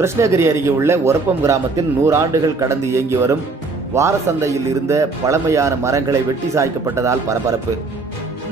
கிருஷ்ணகிரி அருகே உள்ள ஒரப்பம் கிராமத்தில் நூறாண்டுகள் கடந்து இயங்கி வரும் வாரசந்தையில் இருந்த பழமையான மரங்களை வெட்டி சாய்க்கப்பட்டதால் பரபரப்பு.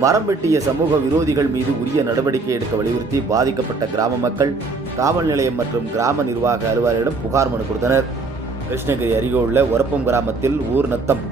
மரம் வெட்டிய சமூக விரோதிகள் மீது உரிய நடவடிக்கை எடுக்க வலியுறுத்தி பாதிக்கப்பட்ட கிராம மக்கள் காவல் நிலையம் மற்றும் கிராம நிர்வாக அலுவலரிடம் புகார் மனு கொடுத்தனர். கிருஷ்ணகிரி அருகே உள்ள ஒரப்பம் கிராமத்தில் ஊர் நத்தம்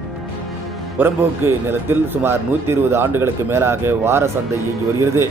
புறம்போக்கு நிலத்தில் சுமார் நூற்றி இருபது ஆண்டுகளுக்கு மேலாக வார சந்தை இயங்கி வருகிறது.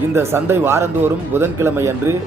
இந்த சந்தை வாரந்தோறும் புதன்கிழமை அன்று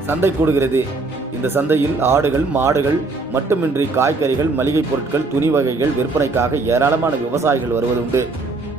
சந்தை கூடுகிறது. இந்த சந்தையில் ஆடுகள் மாடுகள் மட்டுமின்றி காய்கறிகள் மளிகைப் பொருட்கள் துணி வகைகள் விற்பனைக்காக ஏராளமான விவசாயிகள் வருவதுண்டு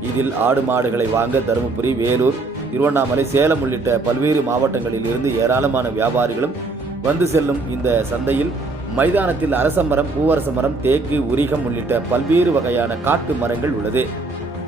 இதில் ஆடு மாடுகளை வாங்க தருமபுரி வேலூர் திருவண்ணாமலை சேலம் உள்ளிட்ட பல்வேறு மாவட்டங்களில் இருந்து ஏராளமான வியாபாரிகளும் வந்து செல்லும் இந்த சந்தையில் மைதானத்தில் அரச மரம் பூவரச மரம் தேக்கு உரிகம் உள்ளிட்ட பல்வேறு வகையான காட்டு மரங்கள் உள்ளது.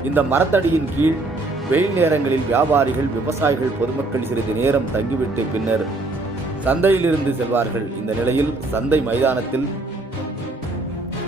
இந்த மரத்தடியின் கீழ் வெயில் நேரங்களில் வியாபாரிகள் விவசாயிகள் பொதுமக்கள் சிறிது நேரம் தங்கிவிட்டு பின்னர் சந்தையிலிருந்து செல்வார்கள். இந்த நிலையில் சந்தை மைதானத்தில்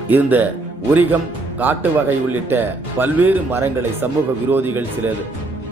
இருந்த உரிகம் காட்டு வகை உள்ளிட்ட பல்வேறு மரங்களை சமூக விரோதிகள் சிலர்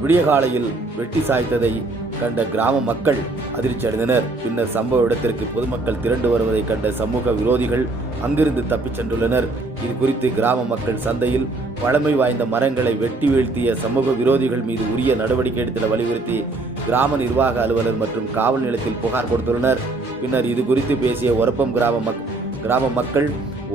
விடியகாலையில் வெட்டி சாய்த்ததை கண்ட கிராம மக்கள் அதிர்ச்சி அடைந்தனர். பின்னர் சம்பவ இடத்திற்கு பொதுமக்கள் திரண்டு வருவதை கண்ட சமூக விரோதிகள் அங்கிருந்து தப்பிச் சென்றுள்ளனர். இது குறித்து கிராம மக்கள் சந்தையில் பழமை வாய்ந்த மரங்களை வெட்டி வீழ்த்திய சமூக விரோதிகள் மீது உரிய நடவடிக்கை எடுத்திட வலியுறுத்தி கிராம நிர்வாக அலுவலர் மற்றும் காவல் நிலையத்தில் புகார் கொடுத்துள்ளனர். பின்னர் இது குறித்து பேசிய ஒரப்பம் கிராம மக் கிராம மக்கள்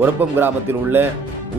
ஒரப்பம் கிராமத்தில் உள்ள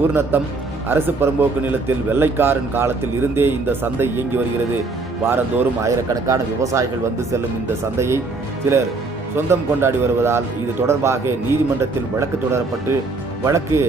ஊர்நத்தம் அரசு பரம்போக்கு நிலத்தில் வெள்ளைக்காரன் காலத்தில் இருந்தே இந்த சந்தை இயங்கி வருகிறது. வாரந்தோறும் ஆயிரக்கணக்கான விவசாயிகள் வந்து செல்லும் இந்த சந்தையை சிலர் சொந்தம் கொண்டாடி வருவதால் இது தொடர்பாக நீதிமன்றத்தில் வழக்கு தொடரப்பட்டு வழக்கு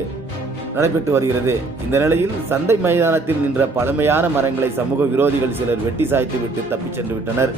நடைபெற்று வருகிறது. இந்த நிலையில் சந்தை மைதானத்தில் நின்ற பழமையான மரங்களை சமூக விரோதிகள் சிலர் வெட்டி சாய்த்து விட்டு தப்பிச் சென்று விட்டனர்.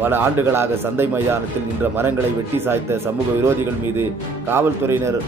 பல ஆண்டுகளாக சந்தை மைதானத்தில் நின்ற மரங்களை வெட்டி சாய்த்த சமூக விரோதிகள் மீது காவல்துறையினர்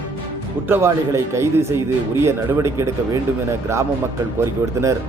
குற்றவாளிகளை கைது செய்து உரிய நடவடிக்கை எடுக்க வேண்டும் என கிராம மக்கள் கோரிக்கை விடுத்தனர்.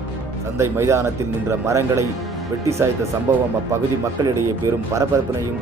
சந்தை மைதானத்தில் நின்ற மரங்களை வெட்டி சாய்த்த சம்பவம் அப்பகுதி மக்களிடையே பெரும் பரபரப்பினையும்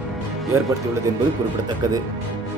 ஏற்படுத்தியுள்ளது என்பது குறிப்பிடத்தக்கது.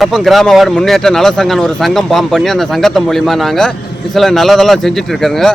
அப்பம் கிராம வார்டு முன்னேற்ற நல சங்கம்னு ஒரு சங்கம் ஃபார்ம் பண்ணி அந்த சங்கத்தை மூலிமா நாங்கள் சில நல்லதெல்லாம் செஞ்சுட்டு இருக்கிறோங்க.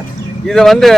இது வந்து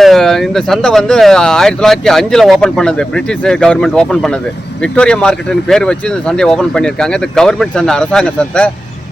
இந்த சந்தை வந்து ஆயிரத்தி தொள்ளாயிரத்தி அஞ்சில் ஓப்பன் பண்ணது. பிரிட்டிஷ் கவர்மெண்ட் ஓப்பன் பண்ணது. விக்டோரியா மார்க்கெட்டுன்னு பேர் வச்சு இந்த சந்தையை ஓப்பன் பண்ணியிருக்காங்க. இது கவர்மெண்ட் சந்தை அரசாங்க சந்தை.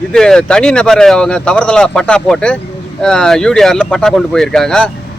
இது தனிநபர் அவங்க தவறுதலாக பட்டா போட்டு யூடிஆரில் பட்டா கொண்டு போயிருக்காங்க.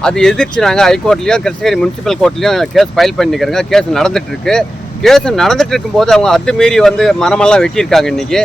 அது எதிர்த்து நாங்கள் ஹைகோர்ட்லேயும் கிருஷ்ணகிரி முனிசிபல் கோர்ட்லேயும் கேஸ் ஃபைல் பண்ணிக்கிறோங்க. கேஸ் நடந்துகிட்ருக்கு கேஸ் நடந்துட்டு இருக்கும்போது அவங்க அத்துமீறி வந்து மரமெல்லாம் வெட்டியிருக்காங்க இன்றைக்கி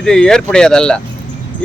இது ஏற்புடையதல்ல.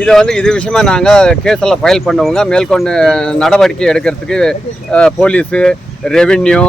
இதை வந்து இது விஷயமா நாங்கள் கேஸெல்லாம் ஃபைல் பண்ணுவோங்க. மேற்கொண்டு நடவடிக்கை எடுக்கிறதுக்கு போலீஸு ரெவின்யூ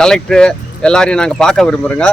கலெக்டரு எல்லாரையும் நாங்கள் பார்க்க விரும்புகிறோங்க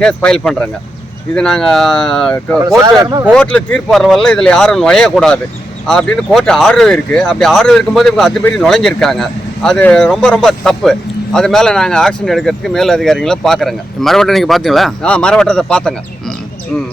கேஸ் ஃபைல் பண்ணுறோங்க இது நாங்கள் கோர்ட்டு கோர்ட்டில் தீர்ப்பு வர வரல இதில் யாரும் நுழையக்கூடாது. அப்படின்னு கோர்ட்டு ஆர்டர் இருக்குது அப்படி ஆர்டர் இருக்கும்போது இவங்க அதுமாரி நுழைஞ்சிருக்காங்க. அது ரொம்ப ரொம்ப தப்பு. அது மேலே நாங்கள் ஆக்ஷன் எடுக்கிறதுக்கு மேல் அதிகாரிகளை பார்க்குறோங்க. மரவட்டை நீங்கள் பார்த்தீங்களா? ஆ மரம் வெட்டுறதை பார்த்தங்க. ம்.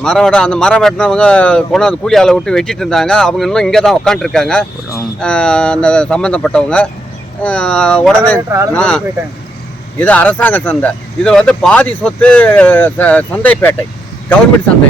மரம் வெட்ட அந்த மரம் வெட்டினவங்க கொண்டாந்து கூலி ஆளை விட்டு வெட்டிட்டு இருந்தாங்க. அவங்க இன்னும் இங்கே தான் உட்காந்துருக்காங்க அந்த சம்மந்தப்பட்டவங்க உடனே ஆ, இது அரசாங்க சந்தை. இது வந்து பாதி சொத்து ச- சந்தைப்பேட்டை. கவர்மெண்ட் சந்தை.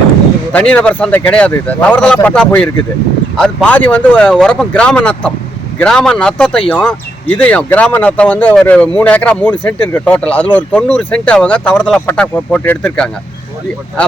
தனிநபர் சந்தை கிடையாது இது. தவறுதலா பட்டா போயிருக்குது. அது பாதி வந்து உரப்பம் கிராம நத்தம். கிராம நத்தத்தையும் இதையும் கிராம நத்தம் வந்து ஒரு மூணு ஏக்கரா மூணு சென்ட் இருக்கு டோட்டல் அதுல ஒரு தொண்ணூறு சென்ட் அவங்க தவறுதலா பட்டா போட்டு எடுத்திருக்காங்க.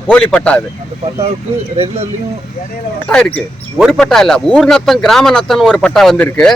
போலி பட்டா. ரெகுலர்லயும் பட்டா இருக்கு. ஒரு பட்டா இல்ல. ஊர் நத்தம் கிராம நத்தம்னு ஒரு பட்டா வந்திருக்கு.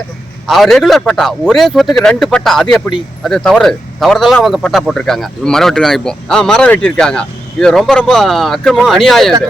ரெகுலர் பட்டா. ஒரே சொத்துக்கு ரெண்டு பட்டா. அது எப்படி? அது தவறு. தவறுதெல்லாம் அவங்க பட்டா போட்டிருக்காங்க. மரம் வெட்டுருக்காங்க இப்போ. ஆ மரம் வெட்டியிருக்காங்க இது ரொம்ப ரொம்ப அக்கிரமம் அநியாயம்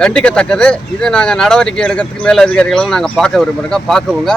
கண்டிக்கத்தக்கது. இது நாங்கள் நடவடிக்கை எடுக்கிறதுக்கு மேல் அதிகாரிகளும் நாங்கள் பார்க்க விரும்புகிறோங்க பார்க்கவுங்க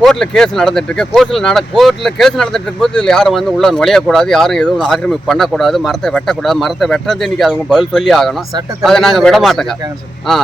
கோர்ட்டில் கேஸ் நடந்துட்டு இருக்கு கோர்ட்டில் நட கோர்ட்டில் கேஸ் நடந்துட்டு இருக்கும்போது இதில் யாரும் வந்து உள்ள நுழையக்கூடாது யாரும் எதுவும் ஆக்கிரமிப்பு பண்ணக்கூடாது மரத்தை வெட்டக்கூடாது. மரத்தை வெட்டுறது இன்னைக்கு அவங்க பதில் சொல்லி ஆகணும். சட்டத்தை அதை நாங்கள் விட மாட்டோங்க. ஆ